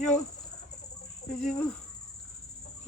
അയ്യോ അയ്യോ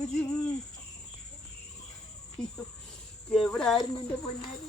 അയ്യോ എവിടെ ആയിരുന്നു എന്റെ പൊന്നാരി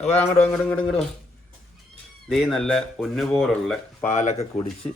അപ്പോൾ അങ്ങോട്ടോ അങ്ങോട്ടും ഇങ്ങോട്ടും ഇങ്ങോട്ടോ. ദേ നല്ല പൊന്നുപോലുള്ള പാലൊക്കെ കുടിച്ച്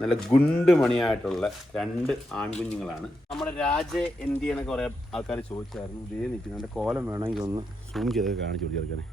നല്ല ഗുണ്ട് മണിയായിട്ടുള്ള രണ്ട് ആൺകുഞ്ഞുങ്ങളാണ്. നമ്മുടെ രാജ എന്ത് ചെയ്യണ കുറേ ആൾക്കാർ ചോദിച്ചായിരുന്നു. ഇതേ നിൽക്കുന്നുണ്ട് കോലം വേണമെങ്കിൽ ഒന്ന് സൂം ചെയ്തൊക്കെ കാണിച്ചു കൊടുത്തേക്കണേ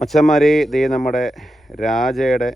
മച്ചന്മാരെ ദേ നമ്മുടെ രാജയുടെ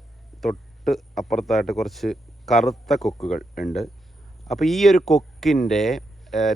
തൊട്ട് അപ്പുറത്തായിട്ട് കുറച്ച് കറുത്ത കൊക്കുകൾ ഉണ്ട്. അപ്പോൾ ഈ ഒരു കൊക്കിന്റെ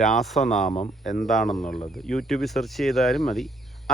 രാസനാമം എന്താണെന്നുള്ളത് യൂട്യൂബിൽ സെർച്ച് ചെയ്താലും മതി.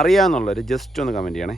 അറിയാമെന്നുള്ളൊരു ജസ്റ്റ് ഒന്ന് കമന്റ് ചെയ്യണേ.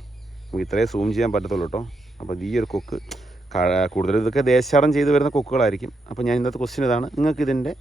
നമുക്ക് ഇത്രയും സൂം ചെയ്യാൻ പറ്റത്തുള്ളൂ കേട്ടോ അപ്പോൾ ഈ ഒരു കൊക്ക് കൂടുതൽ ഇതൊക്കെ ദേശാടനം ചെയ്തു വരുന്ന കൊക്കുകളായിരിക്കും. അപ്പോൾ ഞാൻ ഇന്നത്തെ ക്വസ്റ്റ്യൻ ഇതാണ്. നിങ്ങൾക്ക് ഇതിന്റെ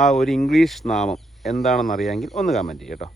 ആ ഒരു ഇംഗ്ലീഷ് നാമം എന്താണെന്ന് അറിയാമെങ്കിൽ ഒന്ന് കമന്റ് ചെയ്യട്ടോ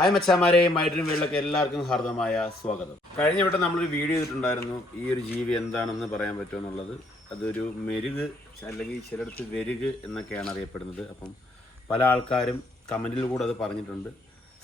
ഹായ് മച്ചാമാരെ മൈഡ്രീം വേൾഡിലേക്ക് എല്ലാവർക്കും ഹാർദമായ സ്വാഗതം. കഴിഞ്ഞ വട്ടം നമ്മളൊരു വീഡിയോ ചെയ്തിട്ടുണ്ടായിരുന്നു ഈ ഒരു ജീവി എന്താണെന്ന് പറയാൻ പറ്റുമെന്നുള്ളത് അതൊരു മെരുക് അല്ലെങ്കിൽ ചിലടത്ത് വെരുക് എന്നൊക്കെയാണ് അറിയപ്പെടുന്നത്. അപ്പം പല ആൾക്കാരും കമന്റിൽ കൂടെ അത് പറഞ്ഞിട്ടുണ്ട്.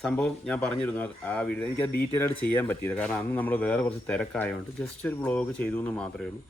സംഭവം ഞാൻ പറഞ്ഞിരുന്നു ആ- വീഡിയോ എനിക്ക് ഡീറ്റെയിൽ ആയിട്ട് ചെയ്യാൻ പറ്റിയില്ല. കാരണം അന്ന് നമ്മൾ വേറെ കുറച്ച് തിരക്കായതുകൊണ്ട് ജസ്റ്റ് ഒരു ബ്ലോഗ് ചെയ്തു എന്ന് മാത്രമേ ഉള്ളൂ.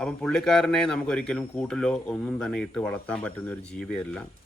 അപ്പം പുള്ളിക്കാരനെ നമുക്കൊരിക്കലും കൂട്ടിലോ ഒന്നും തന്നെ ഇട്ട് വളർത്താൻ പറ്റുന്ന ഒരു ജീവിയല്ല.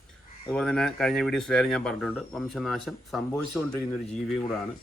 അതുപോലെ തന്നെ കഴിഞ്ഞ വീഡിയോസിലായാലും ഞാൻ പറഞ്ഞിട്ടുണ്ട് വംശനാശം സംഭവിച്ചുകൊണ്ടിരിക്കുന്ന ഒരു ജീവിയും കൂടാണ്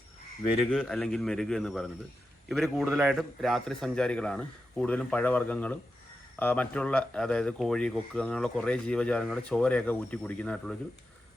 വെരുക് അല്ലെങ്കിൽ മെരുക് എന്ന് പറയുന്നത്. ഇവർ കൂടുതലായിട്ടും രാത്രി സഞ്ചാരികളാണ്. കൂടുതലും പഴവർഗങ്ങളും മറ്റുള്ള അതായത് കോഴി കൊക്ക് അങ്ങനെയുള്ള കുറേ ജീവജാലങ്ങളുടെ ചോരയൊക്കെ ഊറ്റി കുടിക്കുന്നതായിട്ടുള്ളൊരു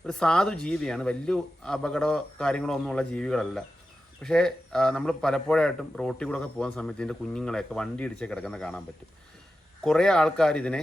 ഒരു സാധു ജീവിയാണ്. വലിയ അപകട കാര്യങ്ങളോ ഒന്നുമുള്ള ജീവികളല്ല. പക്ഷേ നമ്മൾ പലപ്പോഴായിട്ടും റോട്ടിൽ കൂടെ ഒക്കെ പോകുന്ന സമയത്ത് ഇതിന്റെ കുഞ്ഞുങ്ങളെയൊക്കെ വണ്ടി ഇടിച്ച് കിടക്കുന്ന കാണാൻ പറ്റും. കുറേ ആൾക്കാർ ഇതിനെ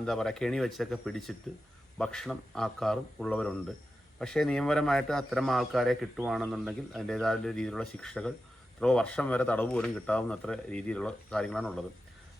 എന്താ പറയുക കെണി വെച്ചൊക്കെ പിടിച്ചിട്ട് ഭക്ഷണം ആക്കാറും ഉള്ളവരുണ്ട്. പക്ഷേ നിയമപരമായിട്ട് അത്തരം ആൾക്കാരെ കിട്ടുവാണെന്നുണ്ടെങ്കിൽ അതിന്റേതായ രീതിയിലുള്ള ശിക്ഷകൾ എത്രയോ വർഷം വരെ തടവ് പോലും കിട്ടാവുന്ന അത്ര രീതിയിലുള്ള കാര്യങ്ങളാണ് ഉള്ളത്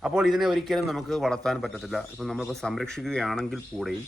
അപ്പോൾ ഇതിനെ ഒരിക്കലും നമുക്ക് വളർത്താൻ പറ്റത്തില്ല. ഇപ്പം നമ്മളിപ്പോൾ സംരക്ഷിക്കുകയാണെങ്കിൽ കൂടെയും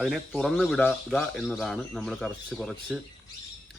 അതിനെ തുറന്നു വിടുക എന്നതാണ് നമ്മൾ കുറച്ച് കുറച്ച്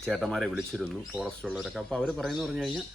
ചേട്ടന്മാരെ വിളിച്ചിരുന്നു ഫോറസ്റ്റ് ഉള്ളവരൊക്കെ. അപ്പോൾ അവർ പറയുന്നു പറഞ്ഞു കഴിഞ്ഞാൽ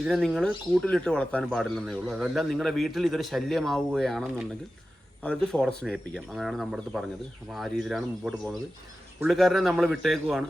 ഇതിനെ നിങ്ങൾ കൂട്ടിലിട്ട് വളർത്താൻ പാടില്ലെന്നേ ഉള്ളൂ. അതല്ല നിങ്ങളുടെ വീട്ടിൽ ഇതൊരു ശല്യമാവുകയാണെന്നുണ്ടെങ്കിൽ അത് ഫോറസ്റ്റിനെ ഏൽപ്പിക്കാം. അങ്ങനെയാണ് നമ്മുടെ അടുത്ത് പറഞ്ഞത്. അപ്പോൾ ആ രീതിയിലാണ് മുമ്പോട്ട് പോകുന്നത്. പുള്ളിക്കാരനെ നമ്മൾ വിട്ടേക്കുവാണ്.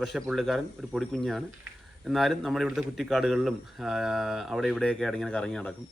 പക്ഷേ പുള്ളിക്കാരൻ ഒരു പൊടിക്കുഞ്ഞാണ്. എന്നാലും നമ്മുടെ ഇവിടുത്തെ കുറ്റിക്കാടുകളിലും അവിടെ ഇവിടെയൊക്കെ ഇങ്ങനെ കറങ്ങി നടക്കും.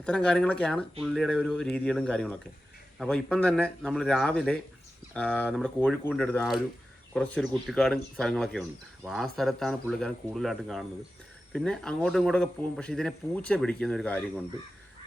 അത്തരം കാര്യങ്ങളൊക്കെയാണ് പുള്ളിയുടെ ഒരു രീതികളും കാര്യങ്ങളൊക്കെ. അപ്പോൾ ഇപ്പം തന്നെ നമ്മൾ രാവിലെ നമ്മുടെ കോഴിക്കോടിന്റെ അടുത്ത് ആ ഒരു കുറച്ചൊരു കുട്ടിക്കാടും സ്ഥലങ്ങളൊക്കെ ഉണ്ട്. അപ്പോൾ ആ സ്ഥലത്താണ് പുള്ളിക്കാരൻ കൂടുതലായിട്ടും കാണുന്നത്. പിന്നെ അങ്ങോട്ടും ഇങ്ങോട്ടൊക്കെ പോകും. പക്ഷേ ഇതിനെ പൂച്ച പിടിക്കുന്ന ഒരു കാര്യം കൊണ്ട്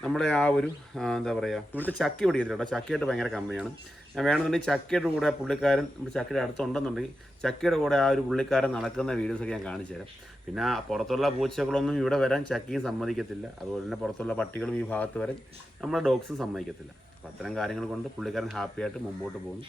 നമ്മുടെ ആ ഒരു എന്താ പറയുക ഇവിടുത്തെ ചക്കി പിടിക്കത്തില്ല കേട്ടോ. ചക്കിയായിട്ട് ഭയങ്കര കമ്പനിയാണ്. ഞാൻ വേണമെന്നുണ്ടെങ്കിൽ ചക്കിയുടെ കൂടെ പുള്ളിക്കാരൻ നമ്മുടെ ചക്കിയുടെ അടുത്തുണ്ടെന്നുണ്ടെങ്കിൽ ചക്കിയുടെ കൂടെ ആ ഒരു പുള്ളിക്കാരൻ നടക്കുന്ന വീഡിയോസൊക്കെ ഞാൻ കാണിച്ചു തരാം. പിന്നെ പുറത്തുള്ള പൂച്ചകളൊന്നും ഇവിടെ വരാൻ ചക്കിയും സമ്മതിക്കത്തില്ല. അതുപോലെ തന്നെ പുറത്തുള്ള പട്ടികളും ഈ ഭാഗത്ത് വരാൻ നമ്മുടെ ഡോഗ്സും സമ്മതിക്കത്തില്ല. അപ്പോൾ അത്തരം കാര്യങ്ങൾ കൊണ്ട് പുള്ളിക്കാരൻ ഹാപ്പിയായിട്ട് മുമ്പോട്ട് പോകുന്നു.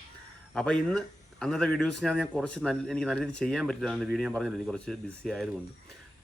അപ്പോൾ ഇന്ന് അന്നത്തെ വീഡിയോസ് ഞാൻ ഞാൻ കുറച്ച് നല്ല എനിക്ക് നല്ല രീതിയിൽ ചെയ്യാൻ പറ്റില്ല അന്നത്തെ വീഡിയോ ഞാൻ പറഞ്ഞില്ല എനിക്ക് കുറച്ച് ബിസി ആയതുകൊണ്ട്.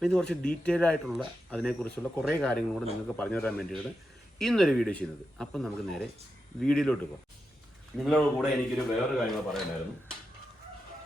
അപ്പോൾ ഇത് കുറച്ച് ഡീറ്റെയിൽ ആയിട്ടുള്ള അതിനെക്കുറിച്ചുള്ള കുറേ കാര്യങ്ങൾ കൂടെ നിങ്ങൾക്ക് പറഞ്ഞു തരാൻ വേണ്ടിയിട്ടാണ് ഇന്നൊരു വീഡിയോ ചെയ്യുന്നത്. അപ്പം നമുക്ക് നേരെ വീഡിയോയിലോട്ട് പോകാം. നിങ്ങളോട് കൂടെ എനിക്കൊരു വേറൊരു കാര്യങ്ങൾ പറയാനായിരുന്നു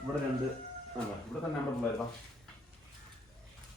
ഇവിടെ രണ്ട് ഇവിടെ തന്നെ നമ്മുടെ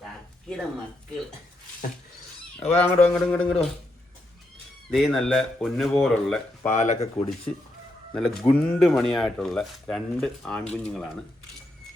ചക്കിട മക്കൾ അപ്പോൾ അങ്ങോട്ടോ അങ്ങോട്ടും ഇങ്ങോട്ടും ഇങ്ങോട്ടോ ഇതേ നല്ല പൊന്നുപോലുള്ള പാലൊക്കെ കുടിച്ച് നല്ല ഗുണ്ട് മണിയായിട്ടുള്ള രണ്ട് ആൺകുഞ്ഞുങ്ങളാണ്.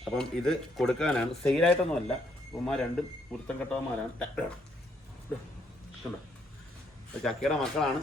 അപ്പം ഇത് കൊടുക്കാനാണ്. സെയിലായിട്ടൊന്നുമല്ല ഉമ്മ രണ്ടും മുരുത്തം കെട്ടവന്മാരാണ്. കണ്ടോ ചക്കയുടെ മക്കളാണ്.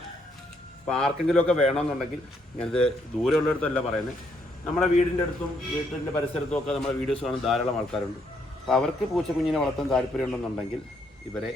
അപ്പോൾ ആർക്കെങ്കിലുമൊക്കെ വേണമെന്നുണ്ടെങ്കിൽ ഞാനിത് ദൂരമുള്ളിടത്തല്ല പറയുന്നത് നമ്മുടെ വീടിന്റെ അടുത്തും വീട്ടിന്റെ പരിസരത്തും ഒക്കെ നമ്മുടെ വീഡിയോസ് കാണുന്ന ധാരാളം ആൾക്കാരുണ്ട്. അപ്പോൾ അവർക്ക് പൂച്ചക്കുഞ്ഞിനെ വളർത്താൻ താല്പര്യമുണ്ടെന്നുണ്ടെങ്കിൽ ഇവരെ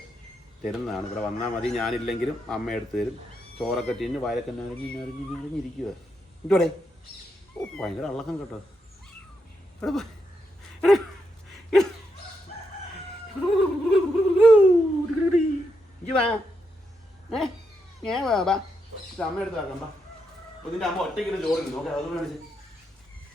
തരുന്നതാണ്. ഇവിടെ വന്നാൽ മതി ഞാനില്ലെങ്കിലും അമ്മ എടുത്ത് തരും. ചോറൊക്കെ തിന്ന് വയലൊക്കെ നിറഞ്ഞ് നിറഞ്ഞ് ഓ ഭയങ്കര അള്ളക്കം കേട്ടോ. എടാ. ഞാൻ വാ അമ്മ എടുത്ത് ആക്കാം ബാ ഇതിന്റെ അമ്മ ഒറ്റയ്ക്ക് ഉണ്ട് നോക്കാം അത് കാണിച്ച്.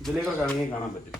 ഇതിലേക്കൊക്കെ ഇറങ്ങി കാണാൻ പറ്റും.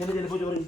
എന്നെ ചിലപ്പോൾ ചോറ്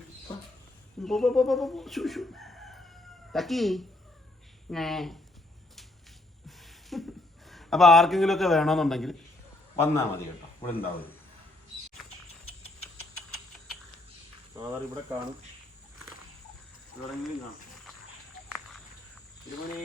തക്കി. അപ്പോൾ ആർക്കെങ്കിലുമൊക്കെ വേണമെന്നുണ്ടെങ്കിൽ വന്നാൽ മതി കേട്ടോ. ഇവിടെ ഉണ്ടാവും. സാധാരണ ഇവിടെ കാണും. എവിടെയെങ്കിലും കാണും. തിരുമണി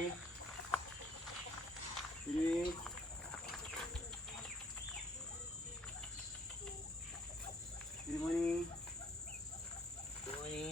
തിരുമണി തിരുമണി പോയി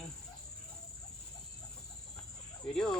വരുമോ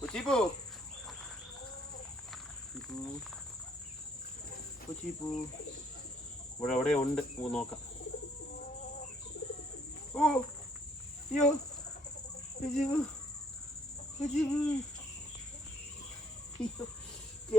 കൊച്ചിപ്പൂ കൊച്ചിപ്പൂ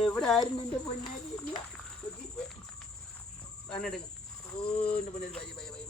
എവിടെ ആയിരുന്നു എന്റെ പൊന്നാരി കണ്ണെടുക്ക. ഓ എന്റെ പൊന്നാരി ബൈ ബൈ ബൈ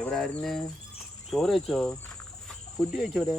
എവിടെ ആയിരുന്നു ചോറ് കഴിച്ചോ? ഫുഡ് കഴിച്ചോടെ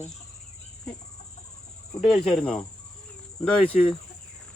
ഫുഡ് കഴിച്ചായിരുന്നോ? എന്താ കഴിച്ച്?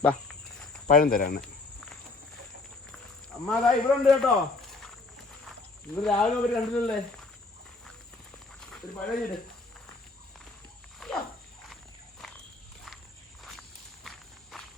ബാ പഴം തരാണ് അമ്മ അതാ ഇവിടെ ഉണ്ട് കേട്ടോ. ഇന്ന് രാവിലെ ഒരു കണ്ടില്ലല്ലേ? ഒരു പഴം ഇട്.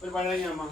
ഒരു പഴയ അമ്മ.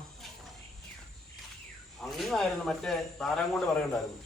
അങ്ങായിരുന്നു മറ്റേ താരം കൊണ്ട് പറയണ്ടായിരുന്നു.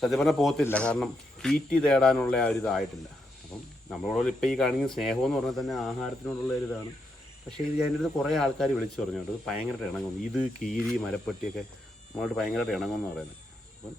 സത്യം പറഞ്ഞാൽ പോത്തില്ല കാരണം തീറ്റി തേടാനുള്ള ആ ഒരു ഇതായിട്ടില്ല. അപ്പം നമ്മളോട് ഇപ്പോൾ ഈ കാണിക്കുന്ന സ്നേഹം എന്ന് പറഞ്ഞാൽ തന്നെ ആഹാരത്തിനോടുള്ള ഒരു ഇതാണ്. പക്ഷേ ഇത് ഞാനിത് കുറേ ആൾക്കാർ വിളിച്ചു പറഞ്ഞുകൊണ്ട് ഭയങ്കരമായിട്ട് ഇണങ്ങുന്നു ഇത് കീരി മരപ്പെട്ടിയൊക്കെ നമ്മളോട് ഭയങ്കരമായിട്ട് ഇണങ്ങുമെന്ന് പറയുന്നത്. അപ്പം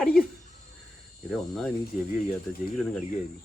കടിക്കും. ഇത് ഒന്നാമത് എനിക്ക് ചെവി ചെയ്യാത്ത ചെവിയിലൊന്നും കടിക്കായിരിക്കും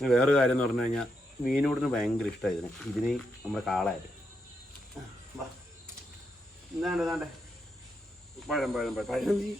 പിന്നെ വേറൊരു കാര്യം എന്ന് പറഞ്ഞു കഴിഞ്ഞാൽ മീനോടിന് ഭയങ്കര ഇഷ്ടമായി ഇതിന്. ഇതിന് നമ്മുടെ കാളായിട്ട്. എന്താണ്ട് എന്താണ്ടേ പഴം പഴം പഴം. നീ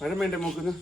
പഴം വേണ്ട മോക്കുന്ന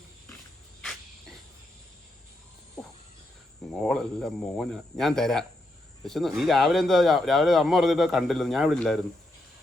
മോളല്ല മോന. ഞാൻ തരാം. പക്ഷെ നീ രാവിലെ എന്താ രാവിലെ അമ്മ പറഞ്ഞിട്ട് കണ്ടില്ല ഞാൻ ഇവിടെ ഇല്ലായിരുന്നു.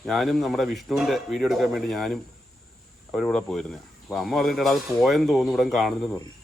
ഞാനും നമ്മുടെ വിഷ്ണുവിന്റെ വീഡിയോ എടുക്കാൻ വേണ്ടി ഞാനും അവരിവിടെ പോയിരുന്നേ. അപ്പോൾ അമ്മ പറഞ്ഞിട്ട് അത് പോയെന്ന് തോന്നുന്നു ഇവിടെ കാണുന്നില്ലെന്ന് പറഞ്ഞു.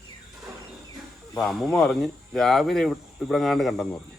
അപ്പോൾ അമ്മൂമ്മ പറഞ്ഞ് രാവിലെ ഇവി- ഇവിടെ കണ്ട് കണ്ടെന്ന് പറഞ്ഞു.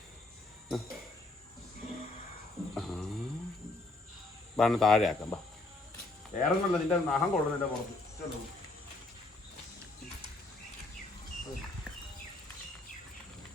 ബാണ് താഴെ ആക്കാം ബാ വേറെ നിന്റെ നഖം കൊള്ളുന്നില്ല പുറത്ത്.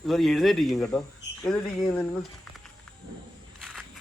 ഇതൊരു എഴുന്നേറ്റിരിക്കും കേട്ടോ. എഴുന്നേറ്റിരിക്കും നിന്ന്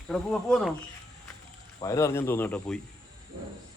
കിടക്കുക പോന്നോ? വയറ് അറിഞ്ഞെന്ന് തോന്നുന്നു കേട്ടോ പോയി.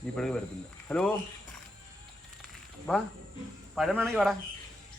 നീ ഇപ്പോഴേ വരത്തില്ല. ഹലോ? വാ. പഴം വേണമെങ്കിൽ വാടാ.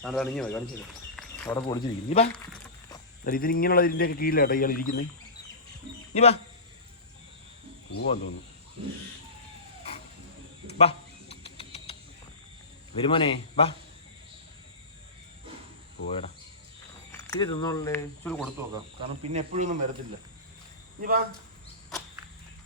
കാണിഞ്ഞ കാണിച്ചത് അവിടെ പൊളിച്ചിരിക്കുന്നു. വാ. എടാ, ഇതിന് ഇങ്ങനെയുള്ള ഇതിന്റെയൊക്കെ കീഴിലാട്ടോ ഇയാൾ ഇരിക്കുന്നത് നീ വാ. പോവാൻ തോന്നുന്നു. വാ. വരുമോനെ വാ. പോയടാ. ഇച്ചിരി തിന്നോളേ ഇച്ചിരി കൊടുത്തു നോക്കാം. കാരണം പിന്നെ എപ്പോഴും ഒന്നും വരത്തില്ല. ഇനി വാ.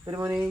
വരുമോനെ?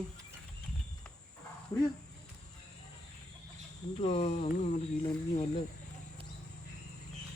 എന്തുവാ? അങ്ങ് അങ്ങോട്ട് കീഴിലാണ് ഇനി വല്ല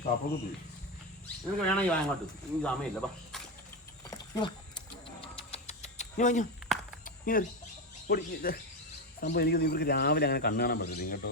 അപ്പുറത്ത് പോയി നിനക്ക് വേണമെങ്കിൽ വാ അങ്ങോട്ട്. സമയമില്ല വാ. നീ വാ നീ വാ. ഞാൻ ഓടി സംഭവം എനിക്ക് ഇവർക്ക് രാവിലെ അങ്ങനെ കണ്ണു കാണാൻ പറ്റില്ല കേട്ടോ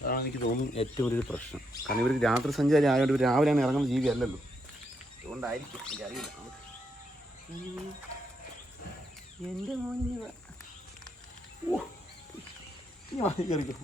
അതാണ് എനിക്ക് തോന്നുന്നു ഏറ്റവും വലിയൊരു പ്രശ്നം. കാരണം ഇവർക്ക് രാത്രി സഞ്ചാരി ആയതുകൊണ്ട് ഇവർ രാവിലെ അങ്ങനെ ഇറങ്ങുന്ന ജീവി അല്ലല്ലോ അതുകൊണ്ടായിരിക്കും എനിക്കറിയില്ല എന്റെ മോനെ ഓ. നീ വാ, കയറിക്കോ.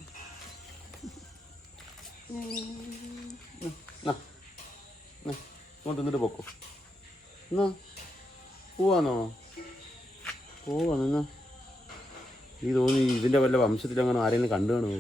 ഇങ്ങോട്ട് നിന്നിട്ട് പൊക്കോ. എന്നാ പോവാന്നോ? പോവാണ് എന്നാ ഈ തോന്നി ഇതിന്റെ വല്ല വംശത്തിലങ്ങനെ ആരെങ്കിലും കണ്ടു കാണുമോ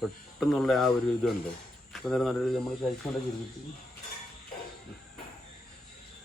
പെട്ടെന്നുള്ള ആ ഒരു ഇതുണ്ടോ ഇപ്പം നേരം നല്ലൊരു നമ്മൾ കഴിച്ചുകൊണ്ടൊക്കെ ഇരുന്നിട്ട്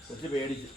കുറച്ച് പേടിച്ച്.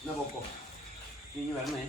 എന്നാ പോക്കോ. ഇനി വരണേ.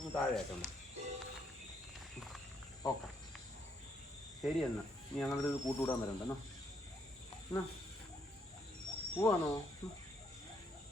ഒന്ന് താഴെ ആക്കണ്ട ഓക്കെ. ശരി എന്നാ. നീ ഞങ്ങളുടെ ഇത് കൂട്ടുകൂടാൻ വരണ്ടെന്നോ എന്നാ. പോവാണോ.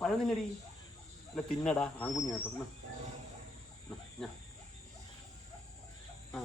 പഴം തിന്നടി. അല്ല തിന്നടാ. ആങ്കുഞ്ഞ കേട്ടോ. എന്നാ. എന്നാ, ഞാ. ആ.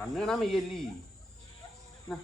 കണ്ണ് കാണാൻ വയ്യല്ലേ. എന്നാ.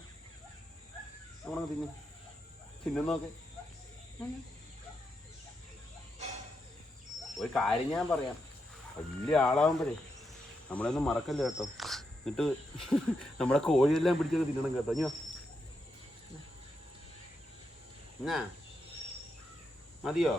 നമ്മളങ്ങ് തിന്ന്. തിന്നുന്നോക്കെ ഒരു കാര്യം ഞാൻ പറയാം. വലിയ ആളാവുമ്പോഴേ നമ്മളെയൊന്നും മറക്കല്ല കേട്ടോ. എന്നിട്ട് നമ്മുടെ കോഴിയെല്ലാം പിടിച്ചൊക്കെ തിന്നണം കേട്ടോ. ഞാൻ. എന്നാ? മതിയോ?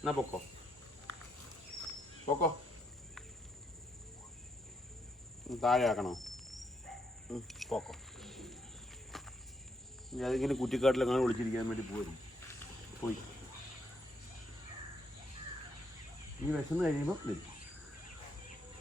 എന്നാ പൊക്കോ? പൊക്കോ? താഴെയാക്കണോ പൊക്കോ. ഞാനിങ്ങനെ കുറ്റിക്കാട്ടിലെങ്ങനെ വിളിച്ചിരിക്കാൻ വേണ്ടി പോയിരുന്നു പോയി. ഈ വിശന്ന് കഴിയുമ്പോൾ വരും.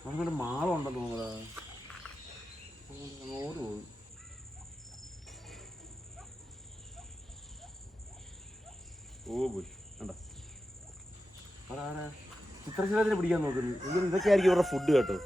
അങ്ങനെ മാളുണ്ടെന്ന് തോന്നുന്നതാ അങ്ങോട്ട് പോകും. ഓ പോയി കണ്ട? ചിത്രശലഭത്തിനെ പിടിക്കാൻ നോക്കുന്നു. ഇതൊക്കെ ആയിരിക്കും ഇവരുടെ ഫുഡ് കേട്ടോ.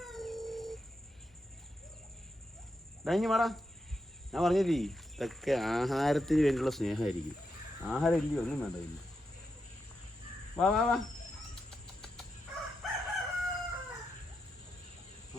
ഡൈഞ്ഞു മാടാ ഞാൻ പറഞ്ഞില്ലേ ഇതൊക്കെ ആഹാരത്തിന് വേണ്ടിയുള്ള സ്നേഹമായിരിക്കും. ആഹാരം ഇല്ലയോ? ഒന്നും വേണ്ട വാ വാ വാ.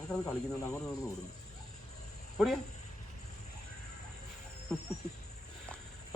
ആൾക്കാർ കളിക്കുന്നുണ്ട് അങ്ങോട്ട് നോർന്ന് ഓടുന്നു. ഓടിയ?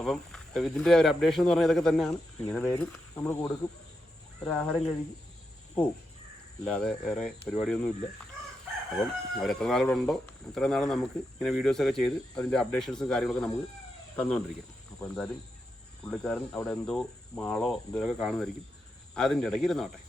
അപ്പം ഇതിന്റെ ഒരു അപ്ഡേഷൻ എന്ന് പറഞ്ഞാൽ ഇതൊക്കെ തന്നെയാണ്. ഇങ്ങനെ വരും നമ്മൾ കൊടുക്കും ഒരു ആഹാരം കഴിക്കും പോവും. അല്ലാതെ വേറെ പരിപാടിയൊന്നുമില്ല അപ്പം അവരെത്ര നാളിവിടെ ഉണ്ടോ എത്ര നാൾ നമുക്ക് ഇങ്ങനെ വീഡിയോസൊക്കെ ചെയ്ത് അതിന്റെ അപ്ഡേഷൻസും കാര്യങ്ങളൊക്കെ നമുക്ക് തന്നുകൊണ്ടിരിക്കാം. അപ്പോൾ എന്തായാലും പുള്ളിക്കാരൻ അവിടെ എന്തോ മാളോ എന്തെങ്കിലുമൊക്കെ കാണുമായിരിക്കും അതിന്റെ ഇടയ്ക്ക് ഇരുന്നോട്ടെ.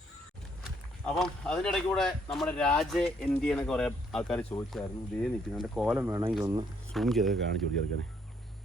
അപ്പം അതിന്റെ ഇടയ്ക്ക് കൂടെ നമ്മുടെ രാജ എന്ത് ചെയ്യണ കുറേ ആൾക്കാർ ചോദിച്ചായിരുന്നു. ഇതേ നിൽക്കുന്നു എന്റെ കോലം വേണമെങ്കിൽ ഒന്ന് സൂം ചെയ്തൊക്കെ കാണിച്ചു കൊടുത്തു ചേർക്കാനേ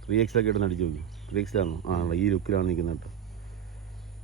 ത്രീ എക്സിലൊക്കെ ഇടുന്ന അടിച്ചു നോക്കി. ആണോ? ആ ഈ ലുക്കിലാണ് നിൽക്കുന്നത് കേട്ടോ.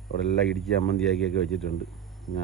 അവിടെ എല്ലാം ഇടിച്ച് അമ്മന്തിയാക്കിയൊക്കെ വെച്ചിട്ടുണ്ട്.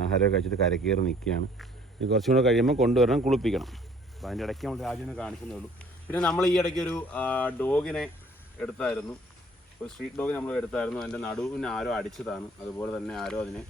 ആഹാരമൊക്കെ കഴിച്ചിട്ട് കരക്കേറി നിൽക്കുകയാണ്. ഇനി കുറച്ചും കൂടെ കഴിയുമ്പോൾ കൊണ്ടുവരണം കുളിപ്പിക്കണം. അപ്പോൾ അതിന്റെ ഇടയ്ക്ക് നമ്മൾ രാജുവിനെ കാണിക്കുന്നേ ഉള്ളൂ പിന്നെ നമ്മൾ ഈ ഇടയ്ക്ക് ഒരു ഡോഗിനെ എടുത്തായിരുന്നു. ഒരു സ്ട്രീറ്റ് ഡോഗ് നമ്മൾ എടുത്തായിരുന്നു. അതിന്റെ നടുവിന് ആരോ അടിച്ചതാണ്. അതുപോലെ തന്നെ ആരോ അതിനെ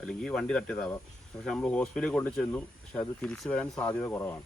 അല്ലെങ്കിൽ വണ്ടി തട്ടിയതാവാം. പക്ഷെ നമ്മൾ ഹോസ്പിറ്റലിൽ കൊണ്ടു ചെന്നു പക്ഷെ അത് തിരിച്ചു വരാൻ സാധ്യത കുറവാണ്.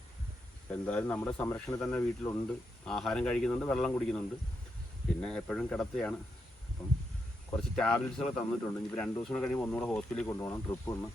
എന്തായാലും നമ്മുടെ സംരക്ഷണം തന്നെ വീട്ടിലുണ്ട്. ആഹാരം കഴിക്കുന്നുണ്ട് വെള്ളം കുടിക്കുന്നുണ്ട്. പിന്നെ എപ്പോഴും കിടത്തുകയാണ് അപ്പം കുറച്ച് ടാബ്ലറ്റ്സുകൾ തന്നിട്ടുണ്ട്. ഇനിയിപ്പോൾ രണ്ട് ദിവസം കഴിയുമ്പോൾ ഒന്നുകൂടെ ഹോസ്പിറ്റലിൽ കൊണ്ടുപോകണം. ട്രിപ്പ് ഒന്ന്.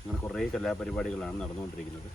അങ്ങനെ കുറേ കലാപരിപാടികളാണ് നടന്നുകൊണ്ടിരിക്കുന്നത്.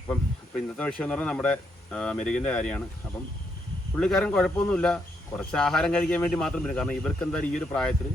അപ്പം ഇപ്പം ഇന്നത്തെ വിഷയം എന്ന് പറഞ്ഞാൽ നമ്മുടെ മെരുകിന്റെ കാര്യമാണ്. അപ്പം പുള്ളിക്കാരൻ കുഴപ്പമൊന്നുമില്ല. കുറച്ച് ആഹാരം കഴിക്കാൻ വേണ്ടി മാത്രം പിന്നെ കാരണം ഇവർക്ക് എന്തായാലും ഈ ഒരു പ്രായത്തിൽ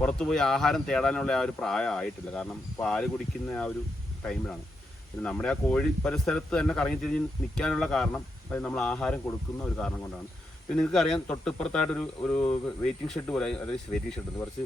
പുറത്ത് പോയി ആഹാരം തേടാനുള്ള ആ ഒരു പ്രായം ആയിട്ടില്ല. കാരണം പാൽ കുടിക്കുന്ന ആ ഒരു ടൈമിലാണ്. പിന്നെ നമ്മുടെ ആ കോഴി പരിസരത്ത് തന്നെ കറങ്ങി തിരിഞ്ഞ് നിൽക്കാനുള്ള കാരണം അതായത് നമ്മൾ ആഹാരം കൊടുക്കുന്ന ഒരു കാരണം കൊണ്ടാണ്. പിന്നെ നിങ്ങൾക്ക് അറിയാം തൊട്ടിപ്പുറത്തായിട്ടൊരു ഒരു വെയിറ്റിംഗ് ഷെഡ് പോലെ അതായത് വെയിറ്റിംഗ് ഷെഡ് കുറച്ച്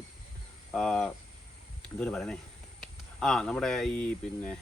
എന്തോ പറയണേ ആ നമ്മുടെ ഈ പിന്നെ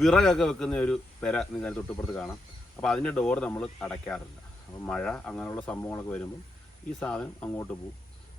വിറകൊക്കെ വെക്കുന്ന ഒരു പെര നിങ്ങൾ തൊട്ടിപ്പുറത്ത് കാണാം. അപ്പോൾ അതിന്റെ ഡോർ നമ്മൾ അടയ്ക്കാറില്ല അപ്പോൾ മഴ അങ്ങനെയുള്ള സംഭവങ്ങളൊക്കെ വരുമ്പോൾ ഈ സാധനം അങ്ങോട്ട് പോകും.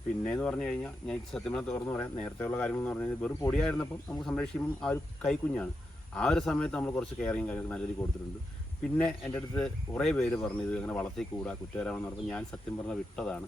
പിന്നെ എന്ന് പറഞ്ഞു കഴിഞ്ഞാൽ ഞാൻ സത്യം പറഞ്ഞാൽ തുറന്ന് പറയാം നേരത്തെയുള്ള കാര്യങ്ങൾ എന്ന് പറഞ്ഞു കഴിഞ്ഞാൽ വെറും പൊടിയായിരുന്നപ്പം നമുക്ക് സംരക്ഷിക്കുമ്പം ആ ഒരു കൈക്കുഞ്ഞാണ് ആ ഒരു സമയത്ത് നമ്മൾ കുറച്ച് കെയറിങ് കാര്യങ്ങൾ നല്ല രീതിയിൽ കൊടുത്തിട്ടുണ്ട്. പിന്നെ എന്റെ അടുത്ത് കുറേ പേര് പറഞ്ഞു ഇത് അങ്ങനെ വളർത്തി കൂടാ കുറ്റകരമാണെന്ന് പറഞ്ഞപ്പോൾ ഞാൻ സത്യം പറഞ്ഞാൽ വിട്ടതാണ്.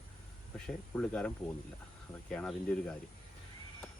പക്ഷേ പുള്ളിക്കാരൻ പോകുന്നില്ല. അതൊക്കെയാണ് അതിന്റെ ഒരു കാര്യം.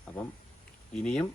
അപ്പം ഇനിയും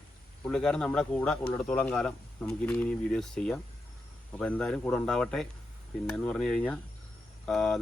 പുള്ളിക്കാരൻ നമ്മുടെ കൂടെ ഉള്ളിടത്തോളം കാലം നമുക്കിനി ഇനിയും വീഡിയോസ് ചെയ്യാം. അപ്പോൾ എന്തായാലും കൂടെ ഉണ്ടാവട്ടെ. പിന്നെ എന്ന് പറഞ്ഞു കഴിഞ്ഞാൽ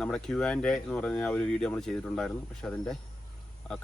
നമ്മുടെ ക്യു ആൻഡ് എ എന്ന് പറഞ്ഞ ഒരു വീഡിയോ നമ്മൾ ചെയ്തിട്ടുണ്ടായിരുന്നു. പക്ഷേ അതിന്റെ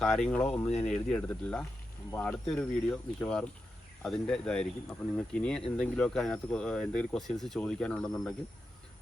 കാര്യങ്ങളോ ഒന്നും ഞാൻ എഴുതിയെടുത്തിട്ടില്ല. അപ്പോൾ അടുത്തൊരു വീഡിയോ മിക്കവാറും അതിന്റെ ഇതായിരിക്കും. അപ്പോൾ നിങ്ങൾക്ക് ഇനി എന്തെങ്കിലുമൊക്കെ അതിനകത്ത് എന്തെങ്കിലും ക്വസ്റ്റ്യൻസ് ചോദിക്കാനുണ്ടെന്നുണ്ടെങ്കിൽ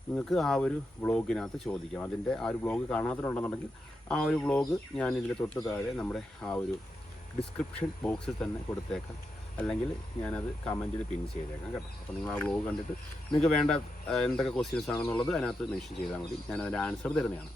നിങ്ങൾക്ക് ആ ഒരു വ്ളോഗിനകത്ത് ചോദിക്കാം. അതിന്റെ ആ ഒരു വ്ളോഗ് കാണാത്തതുണ്ടെന്നുണ്ടെങ്കിൽ ആ ഒരു വ്ളോഗ് ഞാൻ ഇതിൽ തൊട്ട് താഴെ നമ്മുടെ ആ ഒരു ഡിസ്ക്രിപ്ഷൻ ബോക്സിൽ തന്നെ കൊടുത്തേക്കാം. അല്ലെങ്കിൽ ഞാനത് കമന്റിൽ പിൻ ചെയ്തേക്കാം കേട്ടോ. അപ്പോൾ നിങ്ങൾ ആ വ്ളോഗ് കണ്ടിട്ട് നിങ്ങൾക്ക് വേണ്ട എന്തൊക്കെ ക്വസ്റ്റ്യൻസ് ആണെന്നുള്ളത് അതിനകത്ത് മെൻഷൻ ചെയ്താൽ മതി. ഞാൻ അതിന്റെ ആൻസർ തരുന്നതാണ്.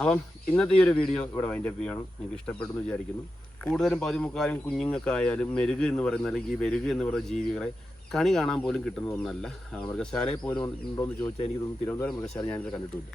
അപ്പം ഇന്നത്തെ ഈ ഒരു വീഡിയോ ഇവിടെ വൈൻഡപ്പ് ചെയ്യണം. നിങ്ങൾക്ക് ഇഷ്ടപ്പെട്ടെന്ന് വിചാരിക്കുന്നു. കൂടുതലും പതിമുക്കാലും കുഞ്ഞുങ്ങൾക്കായാലും മെരുക് എന്ന് പറയുന്ന അല്ലെങ്കിൽ ഈ വെരുക് എന്ന് പറയുന്ന ജീവികളെ കണി കാണാൻ പോലും കിട്ടുന്ന ഒന്നല്ല. ആ, മൃഗശാലയിൽ പോലും ഉണ്ടോ എന്ന് ചോദിച്ചാൽ എനിക്ക് തോന്നുന്നു തിരുവനന്തപുരം മൃഗശാല ഞാനിത് കണ്ടിട്ടില്ല.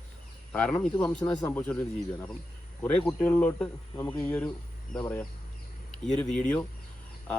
കാരണം ഇത് വംശനാശം സംഭവിച്ചൊരു ജീവിയാണ്. അപ്പം കുറേ കുട്ടികളിലോട്ട് നമുക്ക് ഈ ഒരു എന്താ പറയുക ഈ ഒരു വീഡിയോ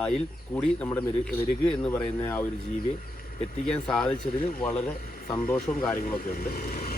യിൽ കൂടി നമ്മുടെ മെരു മെരുക് എന്ന് പറയുന്ന ആ ഒരു ജീവിയെ എത്തിക്കാൻ സാധിച്ചതിൽ വളരെ സന്തോഷവും കാര്യങ്ങളൊക്കെ ഉണ്ട്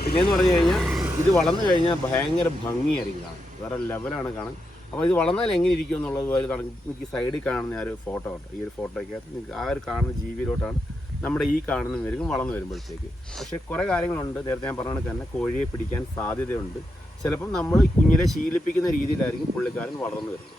പിന്നെയെന്ന് പറഞ്ഞു കഴിഞ്ഞാൽ ഇത് വളർന്നു കഴിഞ്ഞാൽ ഭയങ്കര ഭംഗിയായിരിക്കും കാണാൻ. വേറെ ലെവലാണ് കാണാൻ. അപ്പോൾ ഇത് വളർന്നാൽ എങ്ങനെ ഇരിക്കും എന്നുള്ളത് പോലെ എനിക്ക് സൈഡിൽ കാണുന്ന ആ ഒരു ഫോട്ടോ ഉണ്ട്. ഈ ഒരു ഫോട്ടോയ്ക്കകത്ത് നിങ്ങൾക്ക് ആ ഒരു കാണുന്ന ജീവിയിലോട്ടാണ് നമ്മുടെ ഈ കാണുന്ന വരും വളർന്നു വരുമ്പോഴത്തേക്ക്. പക്ഷേ കുറേ കാര്യങ്ങളുണ്ട്. നേരത്തെ ഞാൻ പറഞ്ഞ തന്നെ കോഴിയെ പിടിക്കാൻ സാധ്യതയുണ്ട്. ചിലപ്പം നമ്മൾ കുഞ്ഞിനെ ശീലിപ്പിക്കുന്ന രീതിയിലായിരിക്കും പുള്ളിക്കാരൻ വളർന്നു വരുന്നത്.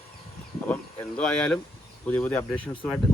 അപ്പം എന്തോ ആയാലും പുതിയ പുതിയ അപ്ഡേഷൻസുമായിട്ട്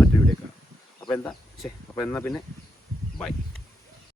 അപ്പോൾ എന്താ? ശരി അപ്പോൾ എന്നാൽ പിന്നെ? ബൈ.